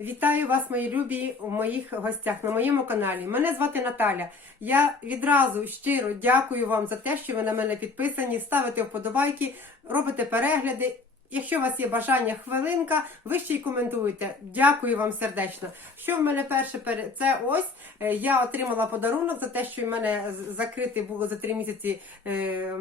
Вітаю вас, мої любі, у моїх гостях на моєму каналі. Мене звати Наталя. Я відразу щиро дякую вам за те, що ви на мене підписані, ставите вподобайки, робите перегляди. Якщо у вас є бажання хвилинка, ви ще й коментуєте. Дякую вам сердечно. Що в мене перше це ось е, я отримала подарунок за те, що в мене закритий було за три місяці е, е,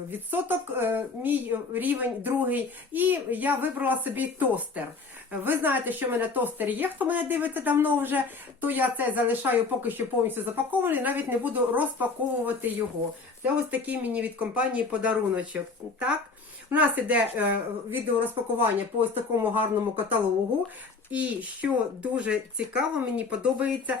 відсоток, мій рівень другий, і я вибрала собі тостер. Ви знаєте, що в мене тостер є, хто мене дивиться давно вже, то я це залишаю поки що повністю запакований, навіть не буду розпаковувати його. Це ось такий мені від компанії подаруночок. Так? У нас іде е, відео розпакування по ось такому гарному каталогу. І що дуже цікаво, мені подобається,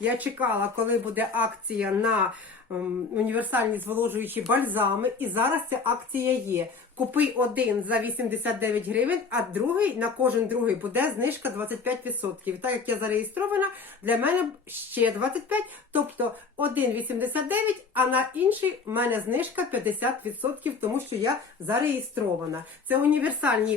я чекала, коли буде акція на ем, універсальні зволожуючі бальзами, і зараз ця акція є. Купи один за 89 гривень, а другий на кожен другий буде знижка 25%. Так як я зареєстрована, для мене ще 25, тобто 1,89, а на інший в мене знижка 50%, тому що я зареєстрована. Це універсальні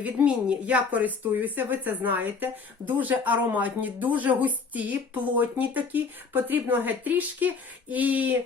відмінні. Я користуюся, ви це знаєте. Дуже ароматні, дуже густі, плотні такі. Потрібно геть трішки і.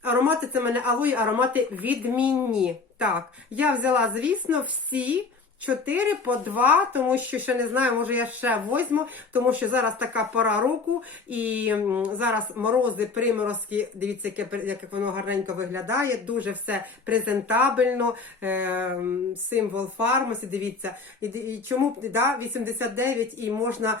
Аромати це в мене алої, аромати відмінні. Так, я взяла, звісно, всі. Чотири по два, тому що ще не знаю, може я ще возьму, тому що зараз така пора року, і зараз морози, приморозки, дивіться, яке, як воно гарненько виглядає, дуже все презентабельно, е, символ фармасі, дивіться. І, і чому да, 89 і можна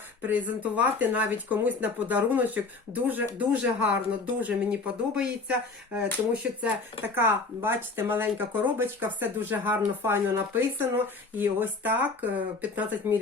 презентувати навіть комусь на подаруночок. Дуже, дуже гарно, дуже мені подобається, е, тому що це така, бачите, маленька коробочка, все дуже гарно, файно написано. І ось так, е, 15 мл.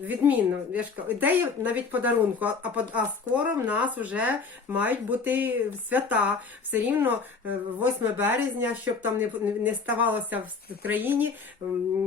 Відмінно. Я ж ідея навіть подарунку, а, а, скоро в нас вже мають бути свята. Все рівно е, 8 березня, щоб там не, не ставалося в країні,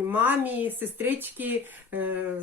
мамі, сестрички, е,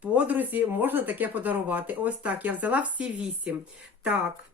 подрузі, можна таке подарувати. Ось так. Я взяла всі вісім. Так.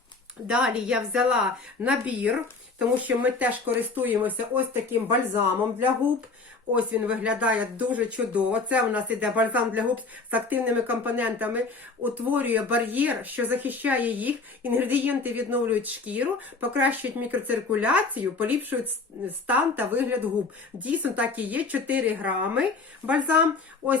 Далі я взяла набір, тому що ми теж користуємося ось таким бальзамом для губ. Ось він виглядає дуже чудово. Це у нас іде бальзам для губ з активними компонентами, утворює бар'єр, що захищає їх. Інгредієнти відновлюють шкіру, покращують мікроциркуляцію, поліпшують стан та вигляд губ. Дійсно, так і є. 4 грами бальзам. Ось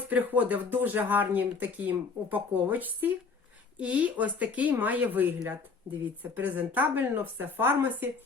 приходить в дуже гарній такій упаковочці. І ось такий має вигляд. Дивіться, презентабельно, все в фармасі.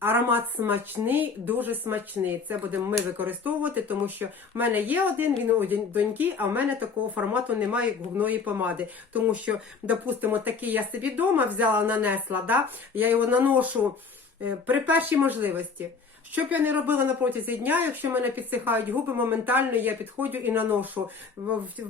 Аромат смачний, дуже смачний. Це будемо ми використовувати, тому що в мене є один, він у доньки, а в мене такого формату немає як губної помади. Тому що, допустимо, такий я собі вдома взяла, нанесла, да? я його наношу е, при першій можливості. Що б я не робила на протязі дня, якщо мене підсихають губи, моментально я підходжу і наношу.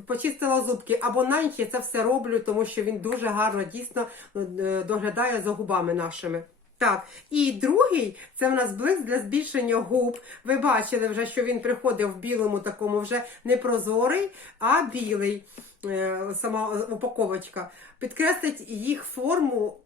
Почистила зубки або на ніч я це все роблю, тому що він дуже гарно дійсно е, доглядає за губами нашими. Так, і другий це в нас блиск для збільшення губ. Ви бачили вже, що він приходив в білому такому вже не прозорий, а білий. е, Сама упаковочка. Підкреслить їх форму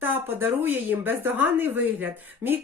та подарує їм бездоганний вигляд.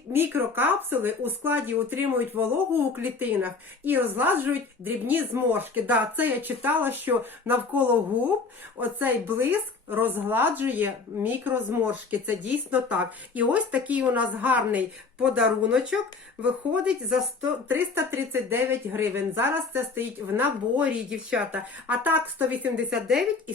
Мікрокапсули у складі утримують вологу у клітинах і розгладжують дрібні зморшки. Да, це я читала, що навколо губ оцей блиск розгладжує мікрозморшки. Це дійсно так. І ось такий у нас гарний подаруночок виходить за 100, 339 гривень. Зараз це стоїть в наборі, дівчата. А так 189 і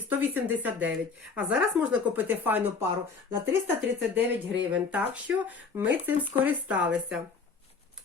189. А зараз можна купити файну пару за 339 гривень. Так що ми цим скористалися.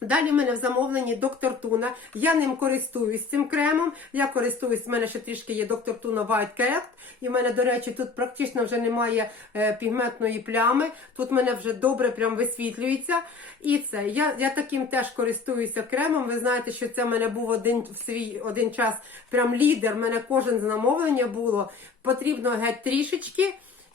Далі в мене в замовленні доктор Туна. Я ним користуюсь цим кремом. Я користуюсь, в мене ще трішки є доктор Туна White Cat. І в мене, до речі, тут практично вже немає е, пігментної плями. Тут в мене вже добре прям висвітлюється. І це. Я, я таким теж користуюся кремом. Ви знаєте, що це в мене був один в свій один час прям лідер. В мене кожен замовлення було. Потрібно геть трішечки.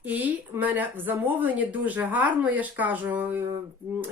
І в мене в замовленні дуже гарно, я ж кажу, е,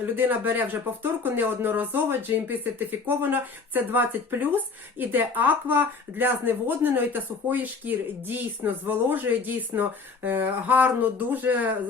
людина бере вже повторку неодноразово, GMP сертифікована, це 20+, іде аква для зневодненої та сухої шкіри. Дійсно зволожує, дійсно е, гарно, дуже е,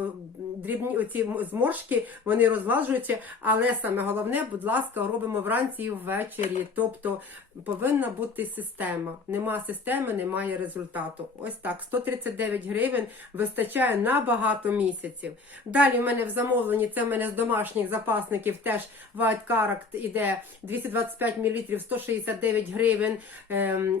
дрібні оці зморшки, вони розгладжуються, але саме головне, будь ласка, робимо вранці і ввечері. Тобто повинна бути система. Нема системи, немає результату. Ось так. 139 гривень вистачає на багато місяців. Далі в мене в замовленні, це в мене з домашніх запасників теж White Character іде 225 мл, 169 гривень, ем,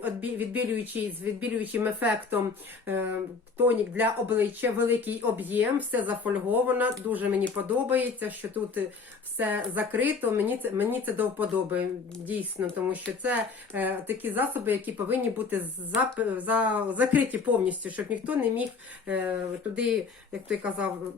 відбілюючий з відбілюючим ефектом ем, тонік для обличчя, великий об'єм, все зафольговано. Дуже мені подобається, що тут все закрито. Мені це мені це до вподоби, дійсно, тому що це е, такі засоби, які повинні бути за, за, закриті повністю, щоб ніхто не міг е, туди, як той казав,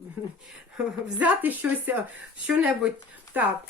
взяти щось, е, що-небудь. Так.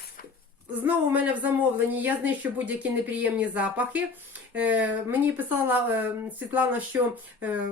Знову в мене в замовленні я знищу будь-які неприємні запахи. Е, мені писала е, Світлана, що е,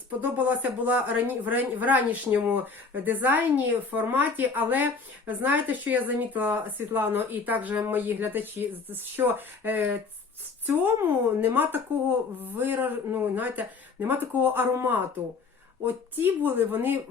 сподобалася була рані, в, ран, в ранішньому дизайні, форматі, але знаєте, що я замітила, Світлано, і також мої глядачі, що е, в цьому нема такого вираж... ну, знаєте, нема такого аромату. От ті були, вони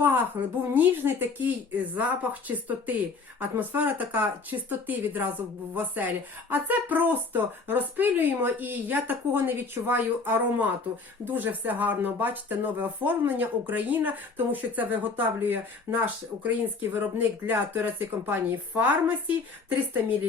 пахли, був ніжний такий е, запах чистоти, атмосфера така чистоти відразу в оселі. А це просто розпилюємо, і я такого не відчуваю аромату. Дуже все гарно. Бачите, нове оформлення Україна, тому що це виготовлює наш український виробник для турецької компанії Фармасі 300 мл.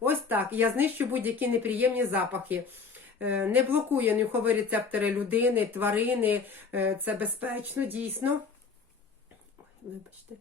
Ось так. Я знищу будь-які неприємні запахи. Е, Не блокує нюхові рецептори людини, тварини. Е, Це безпечно, дійсно. Вибачте.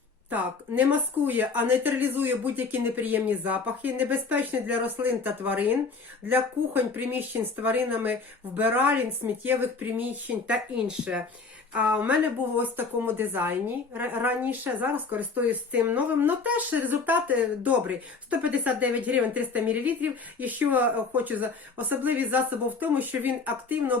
Так, не маскує, а нейтралізує будь-які неприємні запахи, небезпечний для рослин та тварин, для кухонь, приміщень з тваринами, вбиралень, сміттєвих приміщень та інше. А у мене був ось в такому дизайні ра- раніше. Зараз користуюсь цим новим. Ну теж результат добрий. 159 гривень 300 мл. І що е, хочу за особливість засобу в тому, що він активно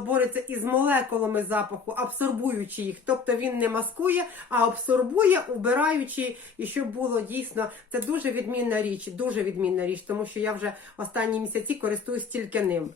бореться із молекулами запаху, абсорбуючи їх. Тобто він не маскує, а абсорбує, убираючи, і щоб було дійсно це дуже відмінна річ, дуже відмінна річ, тому що я вже останні місяці користуюсь тільки ним.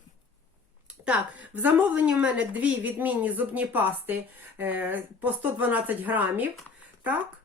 Так, в замовленні в мене дві відмінні зубні пасти е, по 112 грамів. Так.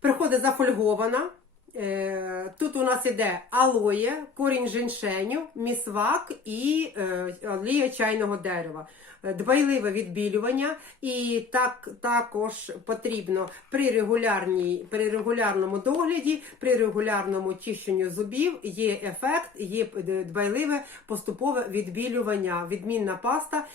Приходить зафольгована. Е, тут у нас іде алоє, корінь жіншеню, місвак і е, олія чайного дерева. Е, Дбайливе відбілювання, і так також потрібно при, регулярній, при регулярному догляді, при регулярному чищенню зубів є ефект, є дбайливе поступове відбілювання. Відмінна паста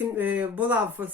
е, була в,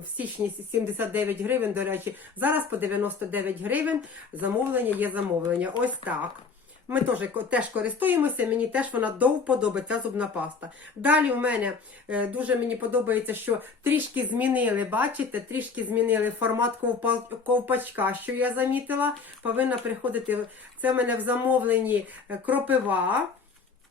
в січні 79 гривень, до речі, зараз по 99 гривень. Замовлення є замовлення. Ось так. Ми теж, теж користуємося, мені теж вона до вподоби, зубна паста. Далі в мене е, дуже мені подобається, що трішки змінили, бачите, трішки змінили формат ковпа- ковпачка, що я замітила. Повинна приходити, це в мене в замовленні е, кропива.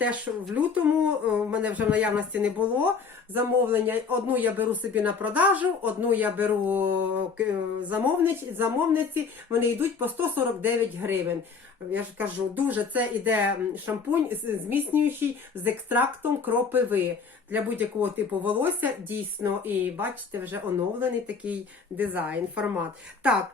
Теж в лютому е, в мене вже в наявності не було замовлення. Одну я беру собі на продажу, одну я беру е, замовниць, замовниці. Вони йдуть по 149 гривень. Я ж кажу, дуже це іде шампунь зміцнюючий з екстрактом кропиви для будь-якого типу волосся. Дійсно, і бачите, вже оновлений такий дизайн, формат. Так,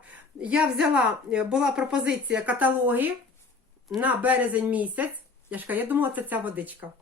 я взяла, е, була пропозиція каталоги на березень місяць. Я ж кажу, я думала, це ця водичка.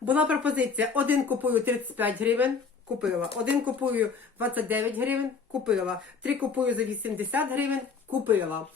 Була пропозиція: один купую 35 гривень, купила. Один купую 29 гривень, купила. Три купую за 80 гривень, купила.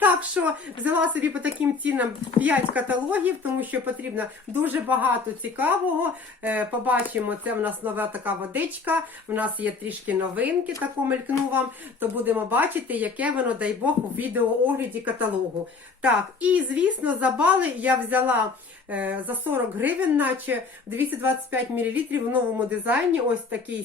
Так що взяла собі по таким цінам 5 каталогів, тому що потрібно дуже багато цікавого. Е, Побачимо, це в нас нова така водичка. В нас є трішки новинки, таку мелькну вам. То будемо бачити, яке воно, дай Бог, у відеоогляді каталогу. Так, і звісно, за бали я взяла за 40 гривень, наче 225 мл в новому дизайні. Ось такий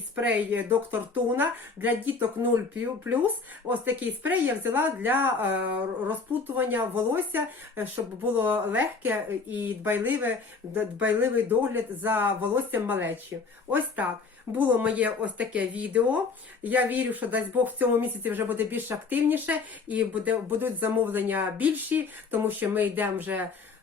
спрей е, доктор Туна для діток 0+. Ось такий спрей я взяла для е, розпутування волосся, е, щоб було легке і дбайливе, дбайливий догляд за волоссям малечі. Ось так. Було моє ось таке відео. Я вірю, що дасть Бог в цьому місяці вже буде більш активніше і буде, будуть замовлення більші, тому що ми йдемо вже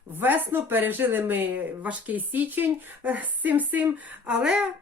весну, пережили ми важкий січень е, з цим всім, але.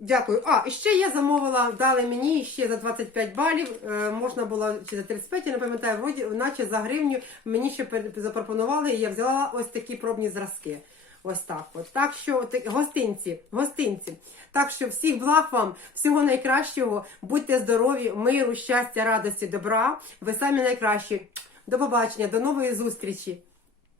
Дякую. А, і ще я замовила, дали мені ще за 25 балів. Е, можна було чи за 35, я не пам'ятаю, вроді, наче за гривню мені ще запропонували, і я взяла ось такі пробні зразки. Ось так от. Так що гостинці, гостинці. Так що всіх благ вам, всього найкращого, будьте здорові, миру, щастя, радості, добра. Ви самі найкращі. До побачення, до нової зустрічі.